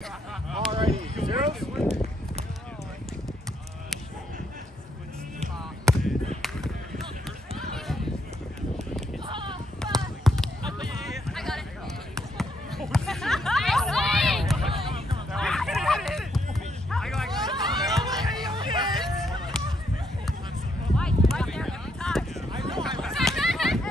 Alrighty, Zero.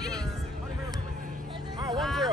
Please. All right, one zero.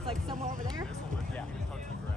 it's like somewhere over there? Yeah.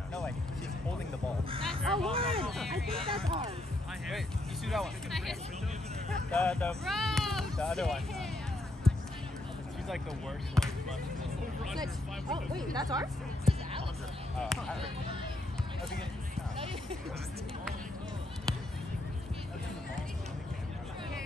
No, like, she's holding the ball. That's oh, one! I think that's ours. Wait, you see that one? the, the, Bro, the other one. She's like the worst one. But, oh, wait, that's ours? Oh, I, okay.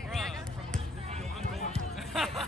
Bro. I'm going.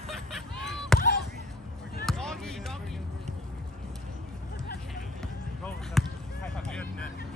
Yeah.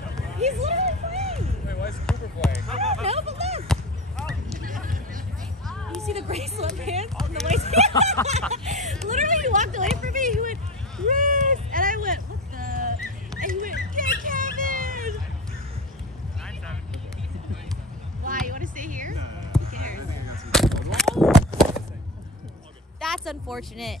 That's unfortunate.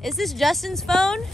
Is this Justin's phone?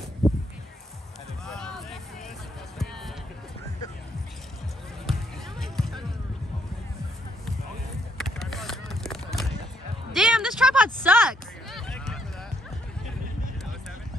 Damn, this tripod sucks.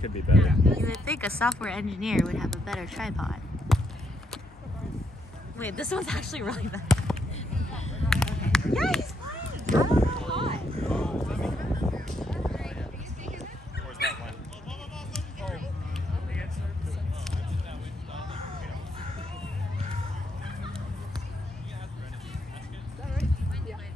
Could be better. You would think a software engineer would have a better tripod. Wait, this one's actually really bad. Yeah,